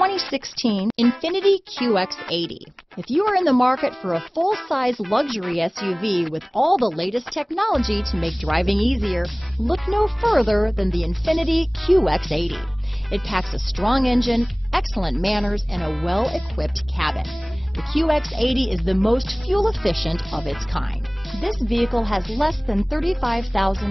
2016 Infiniti QX80. If you are in the market for a full-size luxury SUV with all the latest technology to make driving easier, look no further than the Infiniti QX80. It packs a strong engine, excellent manners, and a well-equipped cabin. The QX80 is the most fuel efficient of its kind. This vehicle has less than 35,000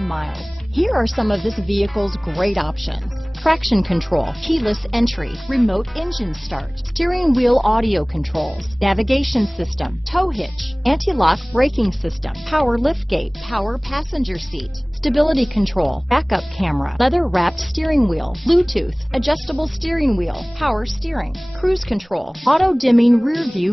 miles. Here are some of this vehicle's great options traction control, keyless entry, remote engine start, steering wheel audio controls, navigation system, tow hitch, anti-lock braking system, power liftgate, power passenger seat, stability control, backup camera, leather wrapped steering wheel, Bluetooth, adjustable steering wheel, power steering, cruise control, auto dimming rear view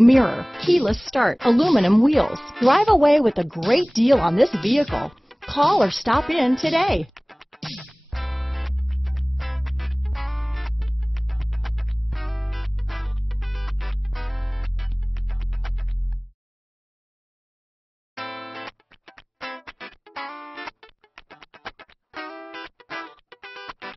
mirror, keyless start, aluminum wheels. Drive away with a great deal on this vehicle. Call or stop in today.